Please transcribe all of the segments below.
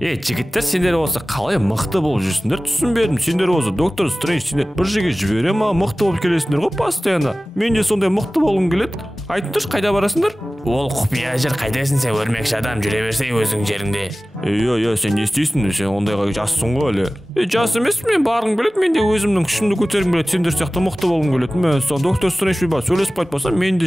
ей жігіттер сендер осы қалай мықты болып жүрсіңдер? Түсінбедім сендер осы доктор стрэндж сендер бір жерге жібере ма мықты болып келесіңдер ғой постоянно. Мен де сондай мықты болғым келеді. Айтыңдаршы қайда барасыңдар? Ол құпия жер қайдасың сен өрмекші адам жүре берсей өзің жеріңде. Иә иә сен не істейсің? Сен ондайға жассың ғой әлі. Е жас емеспін мен барғым келеді мен де өзімнің күшімді көтергім келеді сендер сияқты мықты болғым келеді. Мәссаған доктор стрэнджбен барып сөйлесіп қайтпасам мені де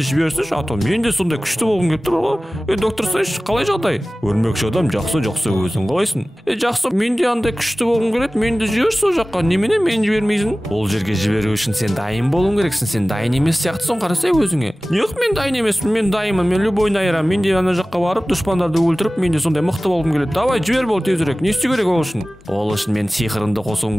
жіберсінші а то мен де сондай күшті болғым келіп тұр ғой. Е доктор стрэндж қалай жағдай? Өрмекші адам жақсы жақсы өзің қалайсың. Е жақсы мен де андай күшті болғым келеді мені де жіберші сол жаққа. Немене мені жібермейсің? Ол жерге жіберу үшін сен дайын болуың керексің сен дайын емес сияқтысың қарасай өзіңе. Неғып мен дайын емеспін мен дайынмын мен любойын айырамын мен де ана жаққа барып дұшпандарды өлтіріп мен де сондай мықты болғым келеді. Давай жібер бол тезірек не істеу керек ол үшін? Ол үшін мен сиқырымды қосуым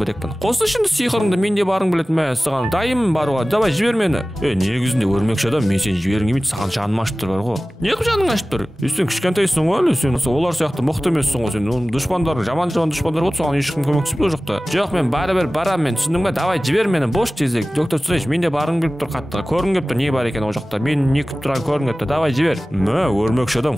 керекпін. Қос ішінде сиқырыңды мен де барғым келеді мә саған дайынмын баруға. Давай жібер мені. Е негізінде өрмекші адам мен сені жібергім келмейді саған жаным ашып тұр бар ғой. Неғып жаның ашып тұр? Е сен кішкентайсың ғой әлі сен олар сияқты мықты емессің ғой. Сен дұшпандарың жаман жаман дұшпандар болды соған ешкім көмектеспейді ол жақта. Жоқ мен бәрібір барамын мен түсіндің ба давай жібер мені бош тезірек. Доктор стрэндж мен де барғым келіп тұр қатты көргім келіп тұр не бар екен ол жақта. Мен не күтіп тұрғанын көргім келіп тұр. Давай жібер. Мә өрмекші адам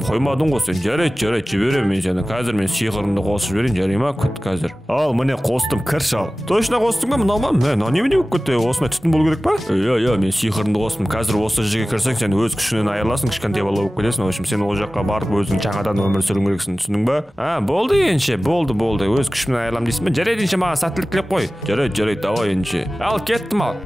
қоймадың ғой сен. Жарайды жарайды жіберемін мен сені. Қазір мен сиқырымды қосып жіберейін жарай ма? Күт қазір. Ал міне қостым кір шал. Точно қостың ба мынау ма? Мә мынау немене болып кетті? Осындай түтін болу керек па? Иә иә мен сиқырымды қостым. Қазір осы жерге кірсең сен өз күшіңнен айырыласың кішкентай бала болып кетесің в общем сен ол жаққа барып өзің жаңадан өмір сүруің керексің түсіндің ба? А болды ендеше болды болды. Өз күшімнен айырыламын дейсің ба? Жарайды ендеше маған сәттілік тілеп қой. Жарайды жарайды. Давай ендеше ал кеттім ал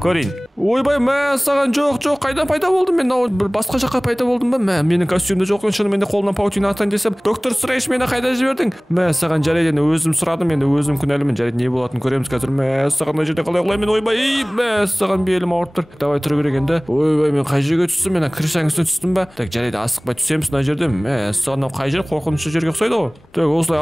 көрейін. Ойбай мә саған жоқ жоқ қайдан пайда болдым мен мынау бір басқа жаққа пайда болдым ба? Мә менің костюмде жоқ екен шынымен де қолымнан паутина атайын десем доктор стрэндж мені қайда жібердің? Мә саған жарайды енді өзім сұрадым енді өзім кінәлімін жарайды не болатынын көреміз қазір. Мә саған мына жерде қалай құлаймын ойбай? Мә саған белім ауырып тұр. Давай тұру керек енді. Ойбай мен қай жерге түстім? Мен ана крышаның үстіне түстім ба? Так жарайды асықпай түсеміз мына жерде. Мә саған мынау қай жер? Қорқынышты жерге ұқсайды ғой. Так осылай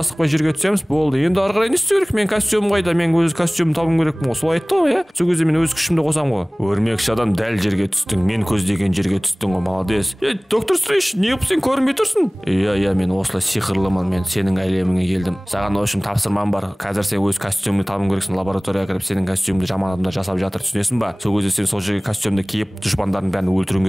асықпай жерге түсеміз болды. Енді ары қарай не істеу керек? Менің костюмім қайда? Мен өз костюмімді табуым керекпін ғой солай айтты ғой иә? Сол кезде мен өз күшімді қосамын ғой. Өрмекші адам дәл жерге түстің мен көздеген жерге түстің ғой молодец е доктор стрэндж неғып сен көрінбей тұрсың? Иә иә мен осылай сиқырлымын мен сенің әлеміңе келдім. Саған в общем тапсырмам бар. Қазір сен өз костюміңді табуың керексің лабораторияға кіріп сенің костюміңді жаман адамдар жасап жатыр түсінесің ба? Сол кезде сен сол жерге костюмді киіп дұшпандардың бәрін өлтіруің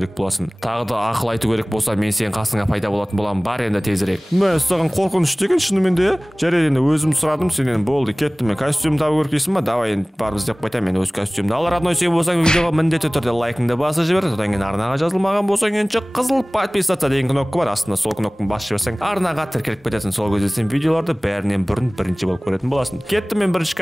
керек боласың. Тағы да ақыл айту керек болса мен сенің қасыңа пайда болатын боламын. Бар енді тезірек. Мә саған қорқыныш деген шынымен де жарайды енді өзім сұрадым сенен болды кеттім мен. Костюм табу керек дейсің ба? Давай енді барып іздеп қайтамын мен өз костюмді. Ал родной сен болсаң видеоға міндетті түрде лайкыңды басып жібер содан кейін арнаға жазылмаған болсаң енді қызыл подписаться деген кнопка бар. Астында сол кнопканы басып жіберсең арнаға тіркеліп кетесің сол кезде сен видеоларды бәрінен бұрын бірінші болып көретін боласың. Кеттім мен бірінші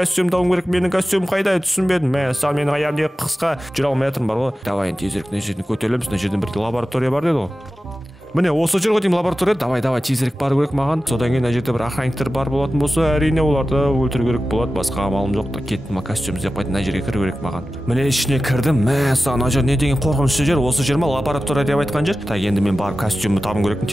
костюм табуым керек менің костюмім қайда түсінбедім. Мә саған менің неге қысқа жүре алмай жатырмын бар ғой. Давай тезірек мына жерден көтерілеміз мына жерден бір лаборатория бар деді ғой. Міне осы жер ғой деймін лаборатория давай давай тезірек бару керек маған. Содан кейін мына жерде бір охранниктер бар болатын болса әрине оларды өлтіру керек болады. Басқа амалым жоқ та. Кеттім костюм іздеп қайтып мына жерге кіру керек маған. Міне ішіне кірдім. Мәссаған мына жер не деген қорқынышты жер? Осы жер ма? Лаборатория деп айтқан жер? Так енді мен барып костюмді табуым керекпін.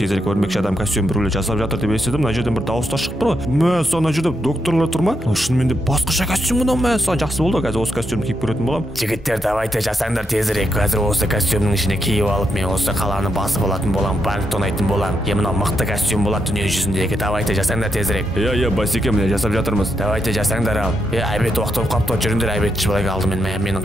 Тезірек өрмекші адам костюм біреулер жасап жатыр деп естідім. Мына жерден бір дауыстар шығып тұр ғой. Мәссаған мына жерде докторлар тұр ма? Шынымен де басқаша костюм мынау. Мәссаған жақсы болды қазір осы костюмді киіп көретін боламын. Жігіттер давайте жасаңдар тезірек. Қазір осы костюмнің ішіне киіп алып мен осы қаланы басып алатын боламын. Банк тонайтын боламын е мынау мықты костюм болады дүние жүзіндегі давайте жасаңдар тезірек. Иә иә басеке міне жасап жатырмыз. Давайте жасаңдар ал е обед уақыты болып қалыпты жүріңдер обед ішіп алайық алдымен менің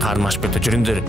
қарным ашып кетті жүріңдер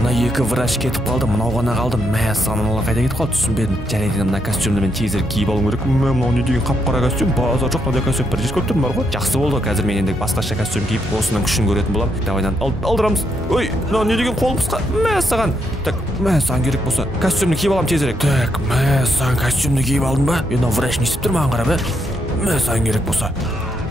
ана екі врач кетіп қалды мынау ғана қалды. Мәссаған аналар қайда кетіп қалды? Түсінбедім жарайды мына костюмді мен тезірек киіп алуым керек. Мә мынау не деген қап қара костюм? Базар жоқ мынандай костюм. Бір көріп тұрмын бар ғой. Жақсы болды қазір мен енді басқаша костюм киіп осының күшін көретін боламын. Давай ал, алдырамыз. Ой мынау не деген қолым қысқа мәссаған так мәссаған керек болса костюмді киіп аламын тезірек. Так мәссаған костюмді киіп алдым ба? Е мынау врач не істеп тұр маған қарап е мәссаған керек болса.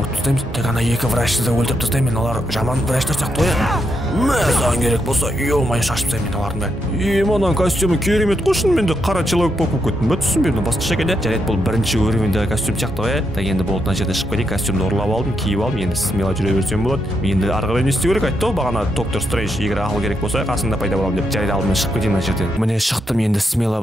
Алып тастаймыз тек ана екі врачты өлтіріп тастаймын олар жаман врачтар сияқты ғой мә саған керек болса мое шашып тастаймын мен олардың бәрін е мынаның костюмі керемет қой шынымен де қара человек болып кеттім ба түсінбедім басқаша екен иә жарайды бұл бірінші уровеньдегі костюм сияқты ғой иә так енді болды мына жерден шығып кетейік костюмді ұрлап алдым киіп алдым енді смело жүре берсем болады енді ары қарай не істеу керек айтты ғой бағана доктор стрэндж егер ақыл керек болса қасыңда пайда боламын деп жарайды алдымен шығып кетейін мына жерден міне шықтым енді смело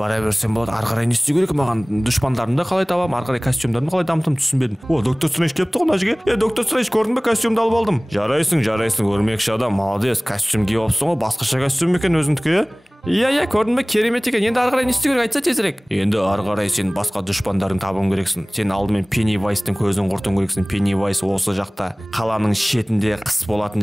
бара берсем болады ары қарай не істеу керек маған дұшпандарымды қалай табамын ары қарай костюмдарымды қалай дамытамын түсінбедім о доктор стрэндж келіпті ғой мына жерге е доктор стрэндж көрдің бе костюмді алып алдым? Жарайсың жарайсың өрмекші адам. Молодец костюм киіп алыпсың ғой басқаша костюм екен өзіңдікі иә иә көрдің бе керемет екен. Енді ары қарай не істеу керек? Айтса тезірек. Енді ары қарай сен басқа дұшпандарың табуың керексің. Сен алдымен пеннивайстың көзін құртуың керексің. Пеннивайс осы жақта қаланың шетінде қыс болатын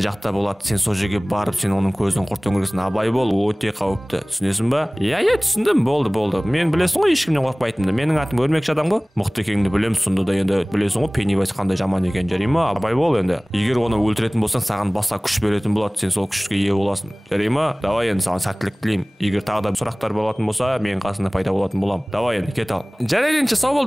жақта болады. Сен сол жерге барып сен оның көзін құртуың керексің. Абай бол өте қауіпті. Түсінесің ба? Иә иә түсіндім. Болды болды. Мен білесің ғой ешкімнен қорықпайтынымды. Менің атым өрмекші адам ғой. Мықты екеніңді білемін сонда да. Енді білесің ғой пеннивайс қандай жаман екенін жарай ма? Абай бол енді. Егер оны өлтіретін болсаң саған басқа күш беретін болады. Сен сол күшке ие боласың. Жарай ма? Давай енді саған сәттілік тілеймін. Егер тағы да сұрақтар болатын болса менің қасымда пайда болатын боламын. Давай енді кет ал. Жарайды ендеше сау бол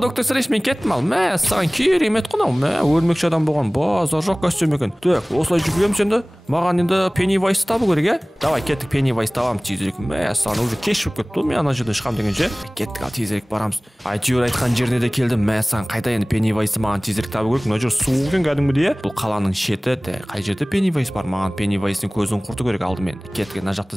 доктор стрендж мен кеттім ал. Мә саған керемет қой мынау. Мә өрмекші адам болған. Базар жоқ костюм екен. Так осылай жүгіреміз енді. Маған енді пеннивайсты табу керек иә давай кеттік пеннивайс табамыз тезірек. Мә саған уже кеш болып кетті ғой мен ана жерден шығамын дегенше кеттік ал тезірек барамыз. Әйтеуір айтқан жеріне де келдім. Мә саған қайда енді пеннивайсты маған тезірек табу керек. Мына жер суық екен кәдімгідей иә бұл қаланың шеті қай жерде пеннивайс бар? Маған пеннивайстың көзін құрту керек алдымен. Кеттік мына жақты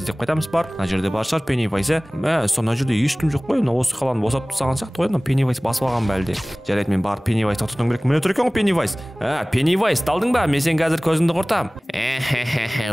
іздеп қайтамыз бар. Мына жерде бар. Шығар пеннивайс иә мә сол мына жерде ешкім жоқ қой мына осы қаланы босатып тастаған сияқты ғой мына пеннивайс басып алған ба әлде? Жарайды мен барып пеннивайсты құртуым керек. Міне тұр екен ғой пеннивайс а пеннивайс талдың ба? Мен сен қазір көзіңді құртамын.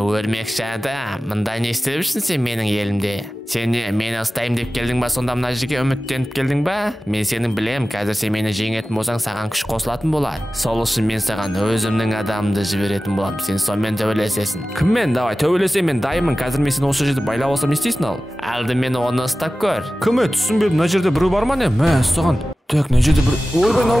Өрмекші адам. Мында не істеп жүрсің сен менің елімде? Сен не мені ұстаймын деп келдің ба сонда мына жерге үміттеніп келдің ба? Мен сені білем қазір сен мені жеңетін болсаң саған күш қосылатын болады. Сол үшін мен саған өзімнің адамымды жіберетін боламын. Сен сонымен төбелесесің. Кіммен? Давай төбелесемін мен дайынмын. Қазір мен сені осы жерде байлап алсам не істейсің ал? Алдымен оны ұстап көр. Кім еді түсінбедім мына жерде біреу бар ма не? Мә саған. Так мына жерде бір ойбай мынау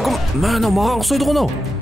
кім мә мынау маған ұқсайды ғой мынау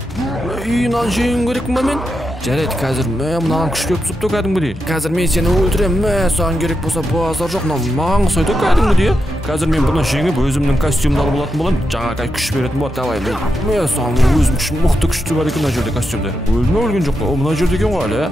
үй мынаны жеңуім керекпін ба мен? Жарайды қазір мә мынаған күштеп түсіпті кәдімгідей. Қазір мен сені өлтіремін мә саған керек болса базар жоқ мынау маған ұқсайды ғой кәдімгідей қазір мен бұны жеңіп өзімнің костюмымды алып алатын боламын жаңа күш беретін болады. Давай мен мә саған өзім күшім мықты күшті бар екен мына жерде костюмда өлді ма өлген жоқ па о мына жерде екен ғой әлі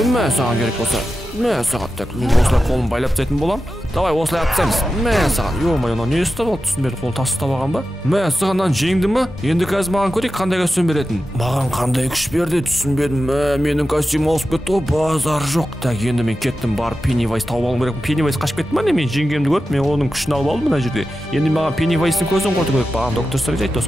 иә мә саған керек болса. Мә так мен осылай қолымды байлап тастайтын боламын давай осылай алып тастаймыз мә саған е мое мынау не ұстап алды түсінбедім қолын тас ұстап алған ба мә саған мынаны жеңді ма енді қазір маған көрейік қандай костюм беретінін маған қандай күш берді түсінбедім мә менің костюмім ауысып кетті ғой базар жоқ так енді мен кеттім барып пеннивайс тауып алуым керек пеннивайс қашып кетті ма не мен жеңгемді көріп мен оның күшін алып алдым мына жерде енді маған пеннивайстың көзін құрту керек маған доктор стрендж айтты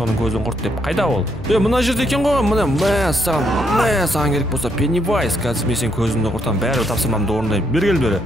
соның көзін құрт деп қайда ол е мына жерде екен ғой міне мә саған мә саған керек болса пеннивайс қазір мен сенің көзіңді құртамын бәрібір тапсырмамды орындаймын бері кел бері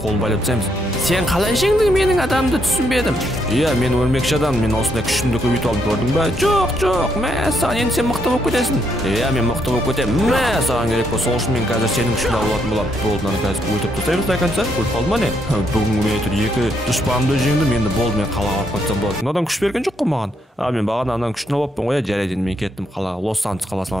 қолын байлап тастаймыз. Сен қалай жеңдің менің адамды түсінбедім иә мен өрмекші адам мен осындай күшімді көбейтіп алдым көрдің ба жоқ жоқ мә саған енді сен мықты болып кетесің. Иә мен мықты болып кетемін. Мә саған керек болса сол үшін мен қазір сенің күшіңді алатын боламын. Болды мынаны қазір өлтіріп тастаймыз до конца өліп қалды ма не? Бүгін мен әйтеуір екі дұшпанымды жеңдім енді болды мен қалаға барып қайтсам болады. Мынадан күш берген жоқ қой маған? А мен бағана ананың күшін алып алыппын ғой иә жарайды енді мен кеттім қалаға лос анджелес қаласына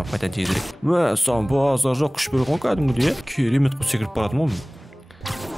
барып қайтайын тезірек. Мә саған базар жоқ күш берген ғой кәдімгідей иә? Керемет қылып секіріп баратырмын ғой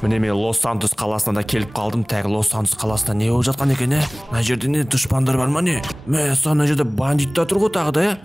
міне мен лос анджелес қаласына да келіп қалдым. Тағы лос анджелес қаласында не болып жатқан екен е? Мына жерде не дұшпандар бар ма не? Мә мына жерде бандиттар тұр ғой тағы да иә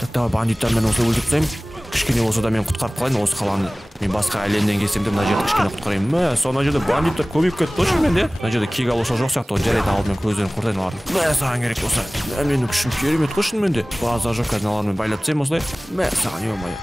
так давай бандиттармен осылай өлтіріп тастаймын. Кішкене болса да мен құтқарып қалайын осы қаланы. Мен басқа әлемнен келсем де мына жерді кішкене құтқарайын. Мә сол мына жерде бандиттар көбейіп кетті ғой шынымен де мына жерде кек алушы жоқ сияқты ғой жарайды алдымен көздерін құртайын олардың. Мә саған керек болса. Мә менің күшім керемет қой шынымен де. Базар жоқ қазір мыналармен байлап тастаймын осылай. Мә саған мое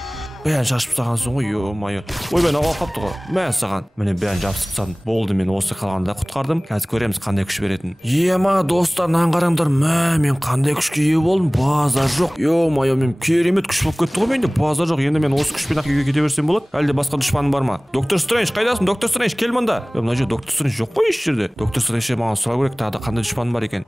бәрін шашып тастағансың ғой е мое ойбай мынау қалып қалыпты ғой мә саған міне бәрін жабысып тастадым болды мен осы қаланы да құтқардым қазір көреміз қандай күш беретінін ема достар мынаны қараңдар мә мен қандай күшке ие болдым базар жоқ е мое мен керемет күш болып кетті ғой менде базар жоқ енді мен осы күшпен ақ үйге кете берсем болады әлде басқа дұшпаным бар ма доктор стрендж қайдасың доктор стрендж кел мында мына жерде доктор стрендж жоқ қой еш жерде доктор стренджтен маған сұрау керек тағы да қандай дұшпаным бар екен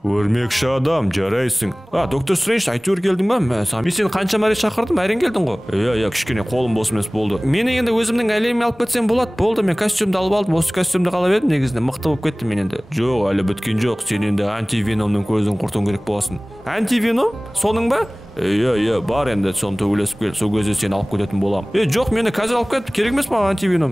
өрмекші адам жарайсың а доктор стрендж әйтеуір келдің ба мә саған мен сені қаншама рет шақырдым әрең келдің ғой иә иә кішкене қолым бос емес болды. Мені енді өзімнің әлеміме алып кетсем болады. Болды мен костюмді алып алдым осы костюмді қалап едім негізінде. Мықты болып кеттім мен енді. Жоқ әлі біткен жоқ. Сен енді антивеномның көзін құртуың керек боласың. Антивеном соның ба? Иә иә бар енді соны төбелесіп кел. Сол кезде сені алып кететін боламын. Е жоқ мені қазір алып кет керек емес маған антивеном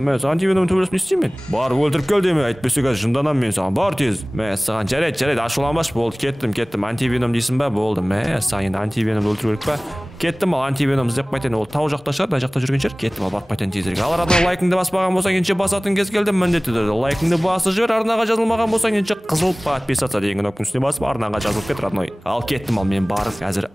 мә антивеноммен төбелесіп не істеймін мен? Барып өлтіріп кел деме. Әйтпесе қазір жынданамын мен саған. Бар тез. Мә саған жарайды жарайды. Ашуланбашы болды. Кеттім кеттім. Антивеном дейсің ба? Болды. Мә саған енді антивеномды өлтіру керек па? Кеттім ал антивеном іздеп қайтайын. Ол тау жақта шығар мына жақта жүрген шығар. Кеттім ал барып қайтайын тезірек. Ал арнада лайкыңды баспаған болсаң ендеше басатын кез келді міндетті түрде. Лайкыңды басып жібер арнаға жазылмаған болсаң ендеше қызыл подписаться деген кнопканың үстіне басып арнаға жазылып кет родной. Ал кеттім ал мен барып қазір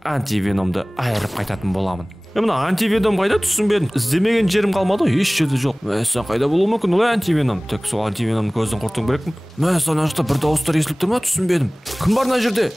антивеномды айырып қайтатын боламын. Е мына антивеном қайда? Түсінбедім іздемеген жерім қалмады ғой еш жерде жоқ. Мәссаған қайда болуы мүмкін олай антивеном тек сол антивеномның көзін құртуым керекпін мәссаған мына жақта бір дауыстар естіліп тұр ма? Түсінбедім кім бар мына жерде?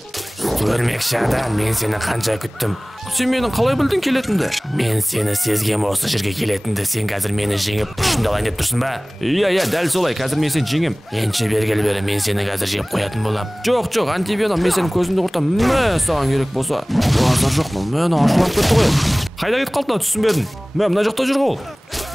Өрмекші адам мен сені қанша күттім. Сен мені қалай білдің келетінді? Мен сені сезгем осы жерге келетінді сен қазір мені жеңіп күшімді алайын деп тұрсың ба? Иә иә дәл солай. Қазір мен сені жеңем. Енші бергелі бері мен сені қазір жеп қоятын болам. Жоқ жоқ антивеном мен сенің көзіңді құртамын мә саған керек болса. Базар жоқ мына мә ашуланып кетті ғой. Қайда кетіп қалды мынау түсінбедім мә мына жақта жүр ғой ол.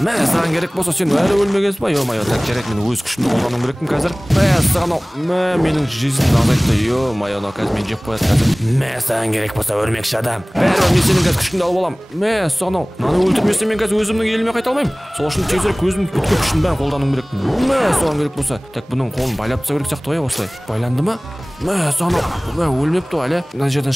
Мә саған керек болса сен әлі өлмегенсің ба? Е мое так жарайды мен өз күшімді қолдануым керекпін қазір. Мә саған мынау. Мә менің жизньімді азайтты. Е мое мынау қазір мені жеп қояды қазір. Мә саған керек болса өрмекші адам. Бәрібір мен сенің қазір күшіңді алып аламын. Мә саған ау мынаны өлтірмесем мен қазір өзімнің еліме қайта алмаймын. Сол үшін тезірек өзімнің бүткіл күшімді бәрін қолдануым керекпін мә саған керек болса так бұның қолын байлап тастау керек сияқты ғой иә осылай. Байланды ма? Мә саған ау мә өлмепті ғой әлі. Мына жерден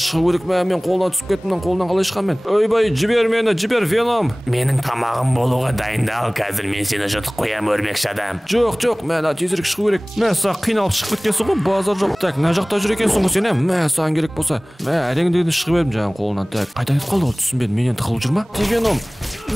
шығу керек мә мен қолынан түсіп кеттім мына қолынан қалай шығамын мен ойбай жібер мені жібер веном. Менің тамағым болуға дайындал қазір мен сені жұтып қоямын өрмекші адам. Жоқ жоқ мә мына тезірек шығу керек. Мә саған қиналып шығып кеткенсің ғой базар жоқ. Так мына жақта жүр екенсің ғой сен иә мә саған керек болса. Мә әрең дегенде шығып едім жаңағы қолынан так қайда кетіп қалды ол түсінбедім. Менен тығылып жүр ма? Веном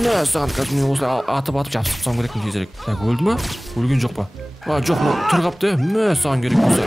мә саған қазір мен осылай атып атып жабысып тастауым керекпін тезірек. Так өлді ма? Өлген жоқ па? А жоқ мынау тірі қалыпты иә мә саған керек болса?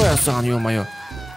Мә саған е мое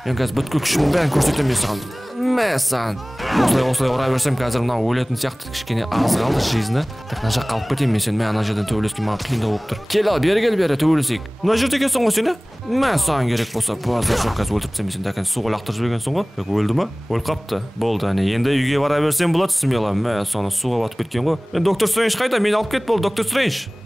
мен қазір бүткіл күшімнің бәрін көрсетемін мен саған. Мә саған осылай осылай ұра берсем қазір мынау өлетін сияқты кішкене аз қалды жизні. Так мына жаққа алып кетейін мен сені. Мә ана жерден төбелескен маған қиындау болып тұр. Кел ал бері кел бері төбелесейік. Мына жерде екенсің ғой сен иә мә саған керек болса. Базар жоқ қазір өлтіріп тастаймын сені. Так суға лақтырып жібергенсің ғой. Так өлді ма өліп қалыпты. Болды әне. Енді үйге бара берсем болады смело мә соны суға батып кеткен ғой. Е доктор стрэндж қайда? Мені алып кет болды доктор стрэндж.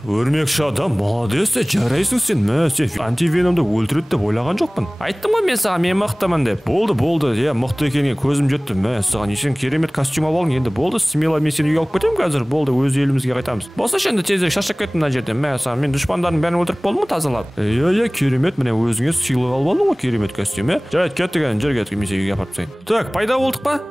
Өрмекші адам молодец жарайсың сен мә сен антивеномды өлтіреді деп ойлаған жоқпын. Айттым ғой мен саған мен мықтымын деп. Болды болды иә мықты екеніңе көзім жетті мә саған сен керемет костюм алып алдың енді болды. Смело мен сені үйге алып кетемін қазір. Болды өз елімізге қайтамыз. Болсашы енді тезірек шаршап кеттім мына жерден. Мә саған мен дұшпандардың бәрін өлтіріп болдым ғой тазалап. Иә иә керемет міне өзіңе сыйлық алып алдың ғой керемет костюм иә жарайды кеттік енді жүр кеттік мен сені үйге апарып тастайын так пайда болдық па?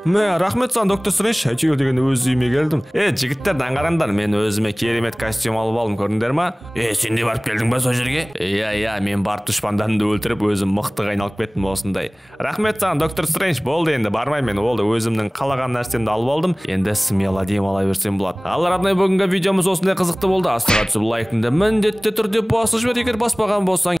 Мә рахмет саған доктор стрэндж әйтеуір дегенде өз үйіме келдім. Е жігіттер қараңдар мен өзіме керемет костюм алып алдым. Көрдіңдер ма? Е сен де барып келдің ба сол жерге? Иә иә мен барып дұшпандарымды өлтіріп өзім мықтыға айналып кеттім осындай. Рахмет саған доктор стрэндж. Болды енді бармаймын мен болды. Өзімнің қалаған нәрсемді алып алдым. Енді смело демала берсем болады. Ал родной бүгінгі видеомыз осындай қызықты болды. Астыға түсіп лайкыңды міндетті түрде басып жібер. Егер баспаған болсаң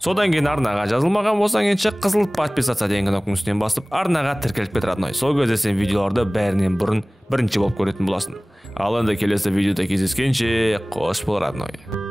содан кейін арнаға жазылмаған болсаң енді қызыл подписаться деген кнопканың үстінен басып арнаға тіркеліп кет родной. Сол кезде сен видеоларды бәрінен бұрын бірінші болып көретін боласың. Ал енді келесі видеода кездескенше қош бол родной.